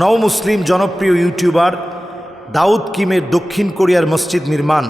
নও মুসলিম জনপ্রিয় ইউটিউবার দাউদ কিমের দক্ষিণ কোরিয়ার মসজিদ নির্মাণ।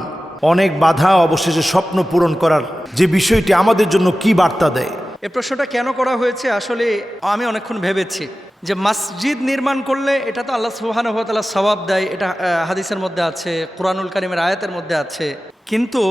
অনেক বাধা, অবশেষে স্বপ্ন পূরণ করার যে বিষয়টি আমাদের জন্য কি বার্তা দেয়? এই প্রশ্নটা কেন করা হয়েছে? আসলে আমি অনেকক্ষণ ভেবেছি যে মসজিদ নির্মাণ করলে এটা তো আল্লাহ সুবহান তালা সবাব দেয়। এটা হাদিসের মধ্যে আছে, কোরআনুল কারিমের আয়াতের মধ্যে আছে। কিন্তু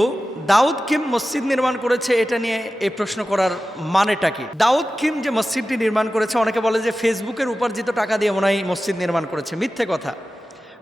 দাউদ কিম মসজিদ নির্মাণ করেছে এটা নিয়ে এই প্রশ্ন করার মানেটা কি? দাউদ কিম যে মসজিদটি নির্মাণ করেছে, অনেকে বলে যে ফেসবুকের উপার্জিত টাকা দিয়ে মনে হয় মসজিদ নির্মাণ করেছে। মিথ্যে কথা।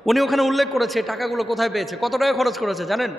উনি ওখানে উল্লেখ করেছে টাকাগুলো কোথায় পেয়েছে? কত টাকা খরচ করেছে, জানেন?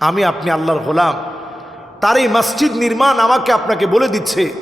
আমি আপনি আল্লাহর গোলাম। তার এই মসজিদ নির্মাণ আমাকে আপনাকে বলে দিচ্ছে।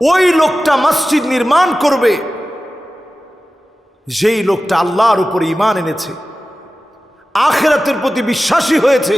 ওই লোকটা মসজিদ নির্মাণ করবে। যেই লোকটা আল্লাহর উপরে ইমান এনেছে, আখেরাতের প্রতি বিশ্বাসী হয়েছে,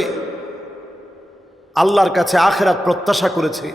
আল্লাহর কাছে আখেরাত প্রত্যাশা করেছে।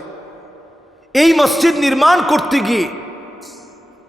এই মসজিদ নির্মাণ করতে গিয়ে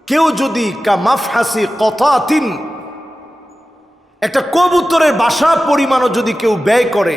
কেউ যদি কা মাফহাসি কথাতিন একটা কবুতরের বাসা পরিমাণও যদি কেউ ব্যয় করে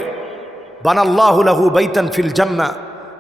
বানাল্লাহুলাহু বাইতান ফিল জান্না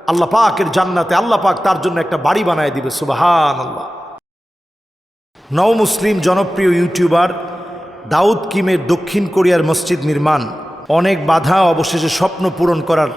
আল্লাহ পাকের জান্নাতে আল্লাহ পাক তার জন্য একটা বাড়ি বানায় দিবে সুবাহান আল্লাহ নও মুসলিম জনপ্রিয় ইউটিউবার দাউদ কিমের দক্ষিণ কোরিয়ার মসজিদ নির্মাণ। অনেক বাধা অবশেষে স্বপ্ন পূরণ করার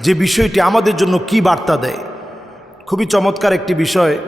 যে বিষয়টি আমাদের জন্য কি বার্তা দেয়? খুবই চমৎকার একটি বিষয়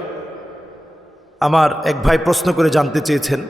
আমার এক ভাই প্রশ্ন করে জানতে চেয়েছেন।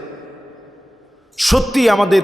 সত্যি আমাদের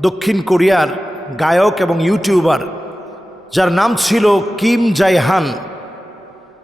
দক্ষিণ কোরিয়ার গায়ক এবং ইউটিউবার, যার নাম ছিল কিম জাইহান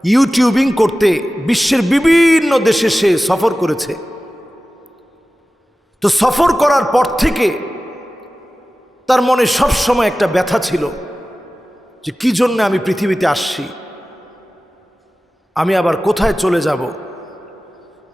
ইউটিউবিং করতে বিশ্বের বিভিন্ন দেশে সে সফর করেছে। তো সফর করার পর থেকে তার মনে সবসময় একটা ব্যথা ছিল যে কি জন্য আমি পৃথিবীতে আসছি? আমি আবার কোথায় চলে যাব?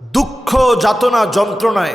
দুঃখ, যাতনা, যন্ত্রণায়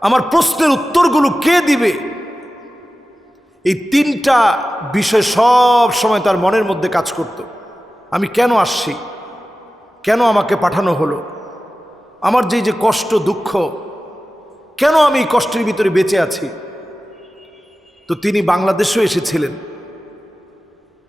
আমার প্রশ্নের উত্তরগুলো কে দিবে? এই তিনটা বিষয় সব সময় তার মনের মধ্যে কাজ করত। আমি কেন আসছি? কেন আমাকে পাঠানো হলো? আমার যে যে কষ্ট, দুঃখ, কেন আমি এই কষ্টের ভিতরে বেঁচে আছি? তো তিনি বাংলাদেশেও এসেছিলেন।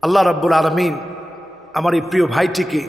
আল্লাহ রাব্বুল আলমিন আমার এই প্রিয় ভাইটিকে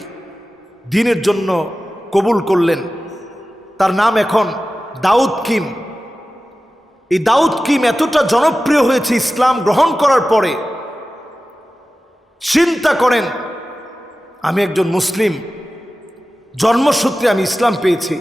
দিনের জন্য কবুল করলেন। তার নাম এখন দাউদ কিম। এই দাউদ কিম এতটা জনপ্রিয় হয়েছে ইসলাম গ্রহণ করার পরে। চিন্তা করেন আমি একজন মুসলিম। জন্মসূত্রে আমি ইসলাম পেয়েছি।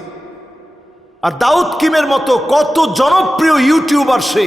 আর দাউদ কিমের মতো কত জনপ্রিয় ইউটিউবার সে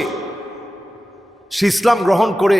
সে ইসলাম গ্রহণ করে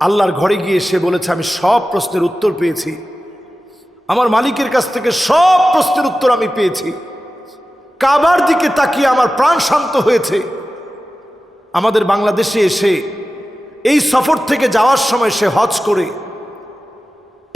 আল্লাহর ঘরে গিয়ে সে বলেছে, আমি সব প্রশ্নের উত্তর পেয়েছি। আমার মালিকের কাছ থেকে সব প্রশ্নের উত্তর আমি পেয়েছি। কাবার দিকে তাকিয়ে আমার প্রাণ শান্ত হয়েছে। আমাদের বাংলাদেশে এসে এই সফর থেকে যাওয়ার সময় সে হজ করে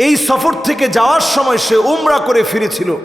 এই সফর থেকে যাওয়ার সময় সে উমরা করে ফিরেছিল।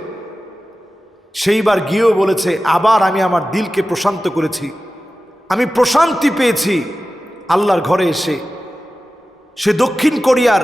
সেইবার গিয়েও বলেছে, আবার আমি আমার দিলকে প্রশান্ত করেছি। আমি প্রশান্তি পেয়েছি আল্লাহর ঘরে এসে। সে দক্ষিণ কোরিয়ার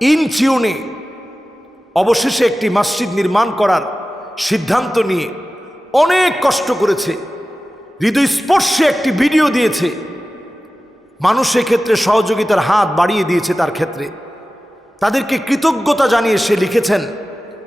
ইনচিউনে অবশেষে একটি মসজিদ নির্মাণ করার সিদ্ধান্ত নিয়ে অনেক কষ্ট করেছে। হৃদয়স্পর্শে একটি ভিডিও দিয়েছে। মানুষ ক্ষেত্রে সহযোগিতার হাত বাড়িয়ে দিয়েছে তার ক্ষেত্রে। তাদেরকে কৃতজ্ঞতা জানিয়ে সে লিখেছেন,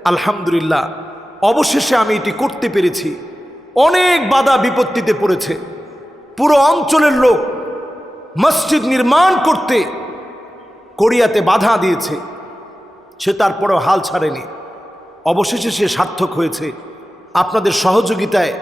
আলহামদুলিল্লাহ, অবশেষে আমি এটি করতে পেরেছি। অনেক বাধা বিপত্তিতে পড়েছে। পুরো অঞ্চলের লোক মসজিদ নির্মাণ করতে কোরিয়াতে বাধা দিয়েছে। সে তারপরেও হাল ছাড়েনি। অবশেষে সে সার্থক হয়েছে। আপনাদের সহযোগিতায়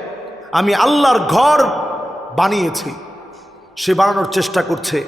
আমি আল্লাহর ঘর বানিয়েছি। সে বানানোর চেষ্টা করছে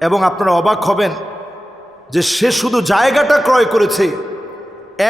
এবং আপনারা অবাক হবেন যে সে শুধু জায়গাটা ক্রয় করেছে,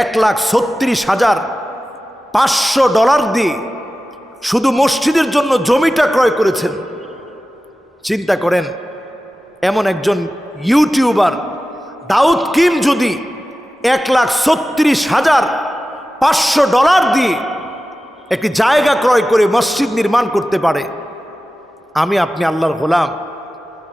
এক লাখ ছত্রিশ হাজার পাঁচশো ডলার দিয়ে শুধু মসজিদের জন্য জমিটা ক্রয় করেছেন। চিন্তা করেন, এমন একজন ইউটিউবার, দাউদ কিম যদি এক লাখ ছত্রিশ হাজার পাঁচশো ডলার দিয়ে একটি জায়গা ক্রয় করে মসজিদ নির্মাণ করতে পারে, আমি আপনি আল্লাহর গোলাম,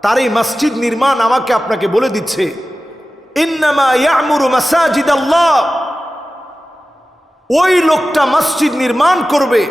তার এই মসজিদ নির্মাণ আমাকে আপনাকে বলে দিচ্ছে। ইন্নামা ইয়ামুরু মাসাজিদ আল্লাহ ওই লোকটা মসজিদ নির্মাণ করবে।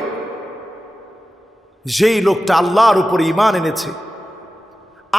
যেই লোকটা আল্লাহর উপরে ইমান এনেছে,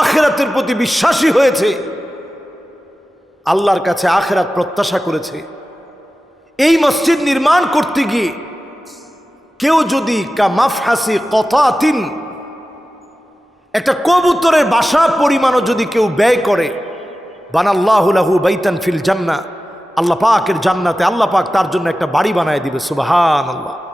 আখেরাতের প্রতি বিশ্বাসী হয়েছে, আল্লাহর কাছে আখেরাত প্রত্যাশা করেছে। এই মসজিদ নির্মাণ করতে গিয়ে কেউ যদি কা মাফহাসি কথাতিন একটা কবুতরের বাসা পরিমাণও যদি কেউ ব্যয় করে বানাল্লাহুলাহু বাইতান ফিল জান্না। আল্লাহ পাকের জান্নাতে আল্লাহ পাক তার জন্য একটা বাড়ি বানায় দিবে সুবাহান আল্লাহ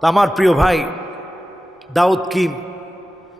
তা আমার প্রিয় ভাই, দাউদ কিম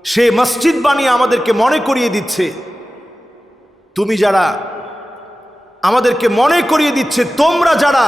সে মসজিদ বানিয়ে আমাদেরকে মনে করিয়ে দিচ্ছে। তুমি যারা আমাদেরকে মনে করিয়ে দিচ্ছে, তোমরা যারা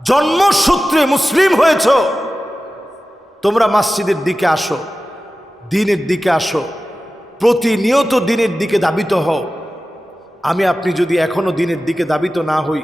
জন্মসূত্রে মুসলিম হয়েছ, তোমরা মসজিদের দিকে আসো, দিনের দিকে আসো, প্রতিনিয়ত দিনের দিকে দাবিত হও। আমি আপনি যদি এখনও দিনের দিকে দাবিত না হই,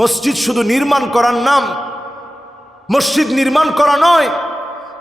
মসজিদ শুধু নির্মাণ করার নাম, মসজিদ নির্মাণ করা নয়,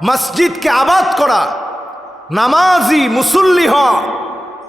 মসজিদকে আবাদ করা, নামাজি মুসল্লি হওয়া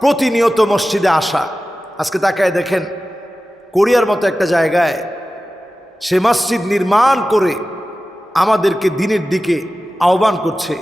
প্রতিনিয়ত মসজিদে আসা। আজকে তাকায় দেখেন, কোরিয়ার মতো একটা জায়গায় সে মসজিদ নির্মাণ করে আমাদেরকে দিনের দিকে আহ্বান করছে,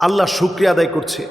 আল্লাহ শুক্রিয়া আদায় করছে।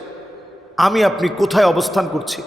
আমি আপনি কোথায় অবস্থান করছি?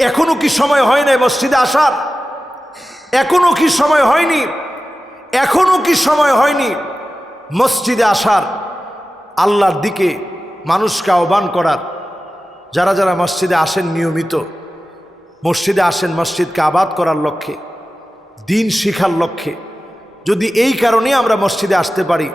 এখনও কি সময় হয় নাই মসজিদে আসার? এখনও কি সময় হয়নি? এখনও কি সময় হয়নি মসজিদে আসার? আল্লাহর দিকে মানুষকে আহ্বান করার। যারা যারা মসজিদে আসেন নিয়মিত, মসজিদে আসেন মসজিদকে আবাদ করার লক্ষ্যে, দিন শিখার লক্ষ্যে। যদি এই কারণে আমরা মসজিদে আসতে পারি,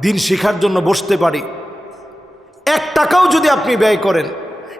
দিন শিখার জন্য বসতে পারি, এক টাকাও যদি আপনি ব্যয় করেন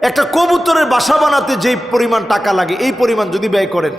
একটা কবুতরের বাসা বানাতে যেই পরিমাণ টাকা লাগে, এই পরিমাণ যদি ব্যয় করেন,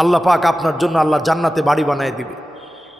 আল্লাহ পাক আপনার জন্য আল্লাহ জান্নাতে বাড়ি বানায় দিবে।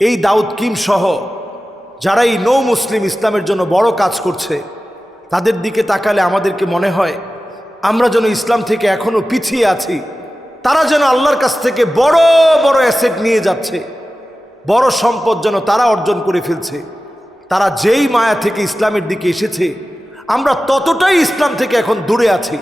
এই দাউদ কিম সহ যারা এই নৌ মুসলিম ইসলামের জন্য বড় কাজ করছে, তাদের দিকে তাকালে আমাদেরকে মনে হয়, আমরা যেন ইসলাম থেকে এখনও পিছিয়ে আছি, তারা যেন আল্লাহর কাছ থেকে বড় বড় অ্যাসেট নিয়ে যাচ্ছে, বড় সম্পদ যেন তারা অর্জন করে ফেলছে, তারা যেই মায়া থেকে ইসলামের দিকে এসেছে আমরা ততটাই ইসলাম থেকে এখন দূরে আছি।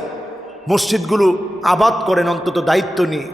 মসজিদগুলো আবাদ করেন অন্তত দায়িত্ব নিয়ে।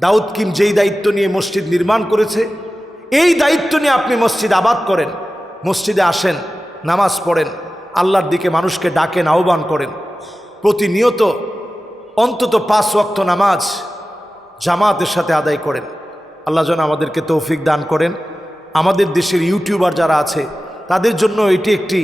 দাউদ কিম যেই দায়িত্ব নিয়ে মসজিদ নির্মাণ করেছে, এই দায়িত্ব নিয়ে আপনি মসজিদ আবাদ করেন। মসজিদে আসেন, নামাজ পড়েন, আল্লাহর দিকে মানুষকে ডাকেন, আহ্বান করেন। প্রতিনিয়ত অন্তত পাঁচ ওয়াক্ত নামাজ জামাতের সাথে আদায় করেন। আল্লাহ যেন আমাদেরকে তৌফিক দান করেন। আমাদের দেশের ইউটিউবার যারা আছে, তাদের জন্য এটি একটি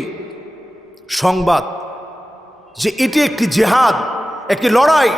সংবাদ যে এটি একটি জেহাদ, একটি লড়াই,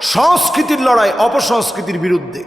সংস্কৃতির লড়াই, অপসংস্কৃতির বিরুদ্ধে।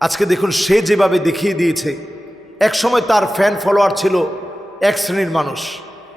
আজকে দেখুন, সে যেভাবে দেখিয়ে দিয়েছে, একসময় তার ফ্যান ফলোয়ার ছিল এক শ্রেণির মানুষ,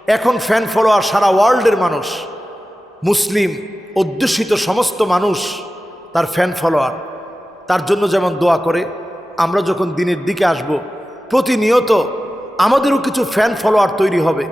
এখন ফ্যান ফলোয়ার সারা ওয়ার্ল্ডের মানুষ, মুসলিম, অধ্যুষিত সমস্ত মানুষ তার ফ্যান ফলোয়ার তার জন্য যেমন দোয়া করে, আমরা যখন দিনের দিকে আসব, প্রতিনিয়ত আমাদেরও কিছু ফ্যান ফলোয়ার তৈরি হবে।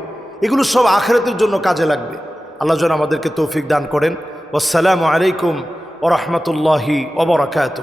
এগুলো সব আখেরাতের জন্য কাজে লাগবে। আল্লাহ যেন আমাদেরকে তৌফিক দান করেন। আসসালামু আলাইকুম ও রহমতুল্লাহি ওবরাকাত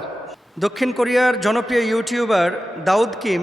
দক্ষিণ কোরিয়ার জনপ্রিয় ইউটিউবার দাউদ কিম,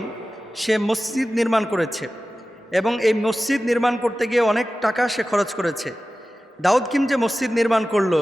সে মসজিদ নির্মাণ করেছে এবং এই মসজিদ নির্মাণ করতে গিয়ে অনেক টাকা সে খরচ করেছে। দাউদ কিম যে মসজিদ নির্মাণ করল,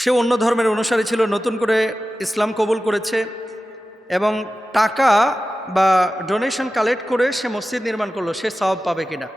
সে অন্য ধর্মের অনুসারী ছিল, নতুন করে ইসলাম কবুল করেছে এবং টাকা বা ডোনেশন কালেক্ট করে সে মসজিদ নির্মাণ করল, সে সওয়াব পাবে কিনা?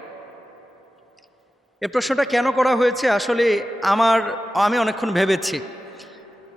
এ প্রশ্নটা কেন করা হয়েছে? আসলে আমার, আমি অনেকক্ষণ ভেবেছি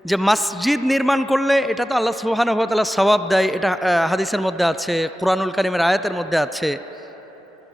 যে মসজিদ নির্মাণ করলে এটা তো আল্লাহ সুবাহানুভতালা সবাব দেয়, এটা হাদিসের মধ্যে আছে, কোরআনুল কারিমের আয়াতের মধ্যে আছে।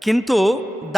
কিন্তু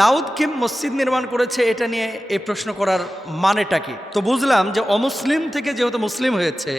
দাউদ কিম মসজিদ নির্মাণ করেছে এটা নিয়ে এই প্রশ্ন করার মানেটা কি? তো বুঝলাম যে অমুসলিম থেকে যেহেতু মুসলিম হয়েছে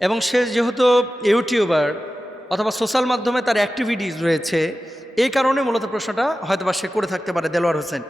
এবং সে যেহেতু ইউটিউবার অথবা সোশ্যাল মাধ্যমে তার অ্যাক্টিভিটিস রয়েছে, এই কারণে মূলত প্রশ্নটা হয়তোবা সে করে থাকতে পারে, দেলোয়ার হোসেন।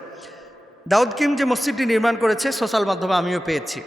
দাউদ কিম যে মসজিদটি নির্মাণ করেছে, সোশ্যাল মাধ্যমে আমিও পেয়েছি।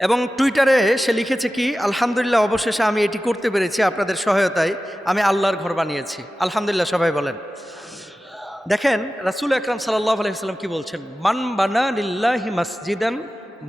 এবং টুইটারে সে লিখেছে কি, আলহামদুলিল্লাহ, অবশেষে আমি এটি করতে পেরেছি, আপনাদের সহায়তায় আমি আল্লাহর ঘর বানিয়েছি। আলহামদুলিল্লাহ, সবাই বলেন। দেখেন, রাসুল আকরাম সাল্লাহ আলহিহাল্লাম কি বলছেন? মান বানা লিল্লাহি মসজিদান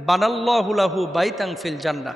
বানাল্লাহুলাহু বাইতাং ফিল জান্না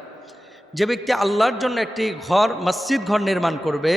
যে ব্যক্তি আল্লাহর জন্য একটি ঘর, মসজিদ ঘর নির্মাণ করবে,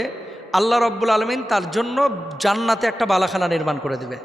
আল্লাহ রব্বুল আলমিন তার জন্য জান্নাতে একটা বালাখানা নির্মাণ করে দেবে।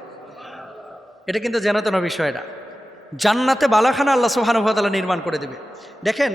এটা কিন্তু জানাতেন বিষয় না জান্নাতে বালাখানা আল্লাহ সুহানুভাতালা নির্মাণ করে দেবে। দেখেন,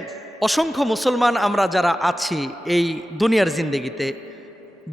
অসংখ্য মুসলমান আমরা যারা আছি এই দুনিয়ার জিন্দগিতে,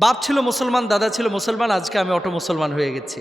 বাপ ছিল মুসলমান, দাদা ছিল মুসলমান, আজকে আমি অটো মুসলমান হয়ে গেছি।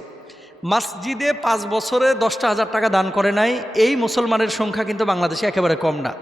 মসজিদে পাঁচ বছরে দশটা হাজার টাকা দান করে নাই। এই মুসলমানের সংখ্যা কিন্তু বাংলাদেশে একেবারে কম না।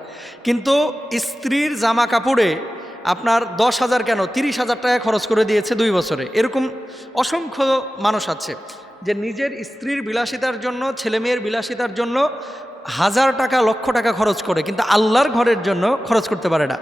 কিন্তু স্ত্রীর জামা কাপড়ে আপনার দশ হাজার কেন? তিরিশ হাজার টাকা খরচ করে দিয়েছে দুই বছরে। এরকম অসংখ্য মানুষ আছে যে নিজের স্ত্রীর বিলাসিতার জন্য, ছেলে মেয়ের বিলাসিতার জন্য হাজার টাকা, লক্ষ টাকা খরচ করে, কিন্তু আল্লাহর ঘরের জন্য খরচ করতে পারে না।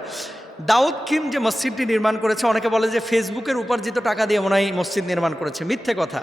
দাউদ কিম যে মসজিদটি নির্মাণ করেছে, অনেকে বলে যে, ফেসবুকের উপার্জিত টাকা দিয়ে মনে হয় মসজিদ নির্মাণ করেছে। মিথ্যে কথা।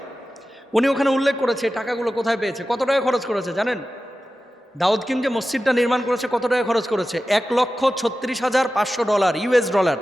উনি ওখানে উল্লেখ করেছে, টাকাগুলো কোথায় পেয়েছে, কত টাকা খরচ করেছে, জানেন? দাউদ কিম যে মসজিদটা নির্মাণ করেছে, কত টাকা খরচ করেছে? এক লক্ষ ছত্রিশ হাজার পাঁচশো ডলার, ইউএস ডলার।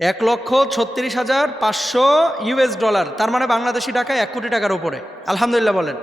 এক লক্ষ ছত্রিশ হাজার পাঁচশো ইউএস ডলার, তার মানে বাংলাদেশি টাকা এক কোটি টাকার উপরে। আলহামদুলিল্লাহ বলেন।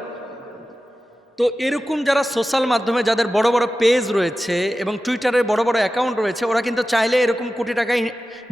তো এরকম যারা সোশ্যাল মাধ্যমে যাদের বড় বড় পেজ রয়েছে এবং টুইটারে বড় বড় অ্যাকাউন্ট রয়েছে, ওরা কিন্তু চাইলে এরকম কোটি টাকায়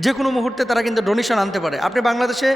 যে কোনো মুহূর্তে তারা কিন্তু ডোনেশন আনতে পারে। আপনি বাংলাদেশে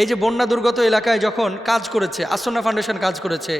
এই যে বন্যা দুর্গত এলাকায় যখন কাজ করেছে আসন্না ফাউন্ডেশন কাজ করেছে,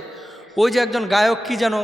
ওই যে একজন গায়ক কি যেন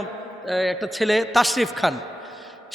একটা ছেলে তাশরিফ খান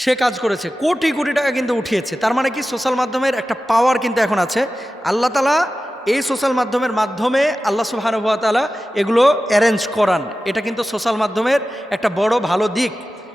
সে কাজ করেছে, কোটি কোটি টাকা কিন্তু উঠিয়েছে। তার মানে কি সোশ্যাল মাধ্যমের একটা পাওয়ার কিন্তু এখন আছে। আল্লাহ তালা এই সোশ্যাল মাধ্যমের মাধ্যমে আল্লাহ সুবাহানুভাতালা এগুলো অ্যারেঞ্জ করান। এটা কিন্তু সোশ্যাল মাধ্যমের একটা বড় ভালো দিক।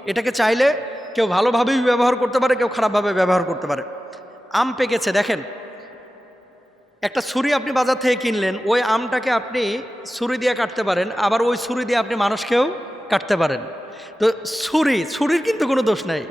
এটাকে চাইলে কেউ ভালোভাবেই ব্যবহার করতে পারে, কেউ খারাপভাবে ব্যবহার করতে পারে। আম পেকেছে, দেখেন। একটা ছুরি আপনি বাজার থেকে কিনলেন, ওই আমটাকে আপনি ছুরি দিয়ে কাটতে পারেন, আবার ওই ছুরি দিয়ে আপনি মানুষকেও কাটতে পারেন। তো ছুরি, ছুরির কিন্তু কোনো দোষ নাই।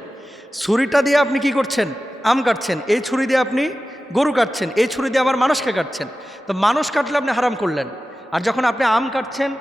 ছুরিটা দিয়ে আপনি কি করছেন? আম কাটছেন। এই ছুরি দিয়ে আপনি গরু কাটছেন, এই ছুরি দিয়ে আবার মানুষকে কাটছেন। তো মানুষ কাটলে আপনি হারাম করলেন। আর যখন আপনি আম কাটছেন,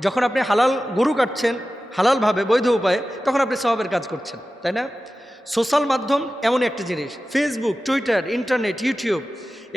যখন আপনি হালাল গরু কাটছেন, হালালভাবে, বৈধ উপায়ে, তখন আপনি স্বভাবের কাজ করছেন, তাই না? সোশ্যাল মাধ্যম এমন একটা জিনিস। ফেসবুক টুইটার ইন্টারনেট ইউটিউব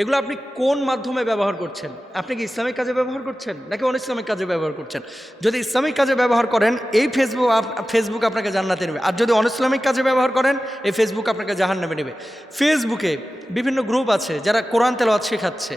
এগুলো আপনি কোন মাধ্যমে ব্যবহার করছেন? আপনি কি ইসলামিক কাজে ব্যবহার করছেন, নাকি অন ইসলামিক কাজে ব্যবহার করছেন? যদি ইসলামিক কাজে ব্যবহার করেন, এই ফেসবুক ফেসবুক আপনাকে জান্নাতে নেবে। আর যদি অন ইসলামিক কাজে ব্যবহার করেন, এই ফেসবুক আপনাকে জাহান নামে নেবে। ফেসবুকে বিভিন্ন গ্রুপ আছে যারা কোরআন তেলাওয়াত শেখাচ্ছে।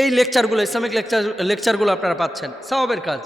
এই লেকচারগুলো ইসলামিক লেকচার লেকচারগুলো আপনারা পাচ্ছেন। সওয়াবের কাজ।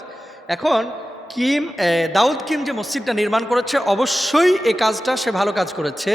এখন কিম দাউদ কিম যে মসজিদটা নির্মাণ করেছে, অবশ্যই এই কাজটা সে ভালো কাজ করেছে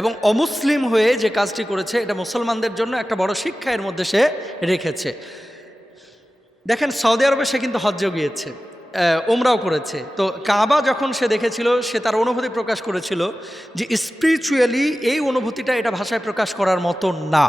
এবং অমুসলিম হয়ে যে কাজটি করেছে, এটা মুসলমানদের জন্য একটা বড় শিক্ষা এর মধ্যে সে রেখেছে। দেখেন, সৌদি আরবে সে কিন্তু হজ্জে গিয়েছে ওমরাও করেছে। তো কাবা যখন সে দেখেছিল, সে তার অনুভূতি প্রকাশ করেছিল যে স্পিরিচুয়ালি এই অনুভূতিটা এটা ভাষায় প্রকাশ করার মতো না।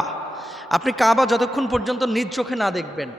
আপনি কাবা যতক্ষণ পর্যন্ত নিজ চোখে না দেখবেন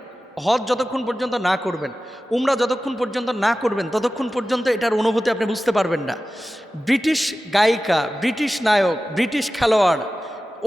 হজ যতক্ষণ পর্যন্ত না করবেন, উমরা যতক্ষণ পর্যন্ত না করবেন, ততক্ষণ পর্যন্ত এটার অনুভূতি আপনি বুঝতে পারবেন না। ব্রিটিশ গায়িকা, ব্রিটিশ নায়ক, ব্রিটিশ খেলোয়াড়,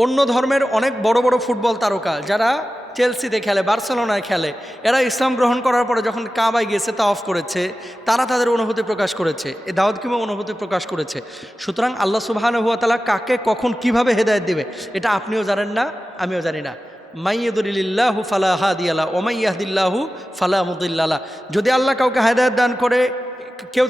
অন্য ধর্মের অনেক বড় বড় ফুটবল তারকা যারা চেলসিতে খেলে, বার্সেলোনায় খেলে, এরা ইসলাম গ্রহণ করার পরে যখন কাবায় গিয়েছে তা অফ করেছে, তারা তাদের অনুভূতি প্রকাশ করেছে, এ দাওয়াত কিমা অনুভূতি প্রকাশ করেছে। সুতরাং আল্লাহ সুবাহানুয়াতালা কাকে কখন কীভাবে হেদায়ত দেবে, এটা আপনিও জানেন না, আমিও জানি না। মাইয়দুলিল্লাহু ফালা হাদিয়ালা ওমাইয়াহদিল্লাহু ফালা মুদিল্লাহ যদি আল্লাহ কাউকে হায়দায়ত দান করে কেউ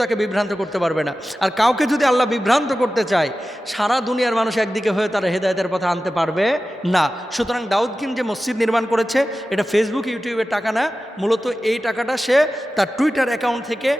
তাকে বিভ্রান্ত করতে পারবে না। আর কাউকে যদি আল্লাহ বিভ্রান্ত করতে চায়, সারা দুনিয়ার মানুষ একদিকে হয়ে তারা হেদায়তের পথে আনতে পারবে না। সুতরাং দাউদ কিম যে মসজিদ নির্মাণ করেছে, এটা ফেসবুক ইউটিউবের টাকা না। মূলত এই টাকাটা সে তার টুইটার অ্যাকাউন্ট থেকে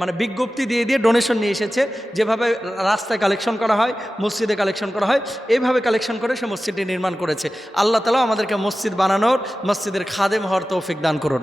মানে বিজ্ঞপ্তি দিয়ে দিয়ে ডোনেশন নিয়ে এসেছে। যেভাবে রাস্তায় কালেকশন করা হয়, মসজিদে কালেকশন করা হয় এইভাবে কালেকশন করে সে মসজিদটি নির্মাণ করেছে। আল্লাহ তালা আমাদেরকে মসজিদ বানানোর, মসজিদের খাদেম হওয়ার তৌফিক দান করুন।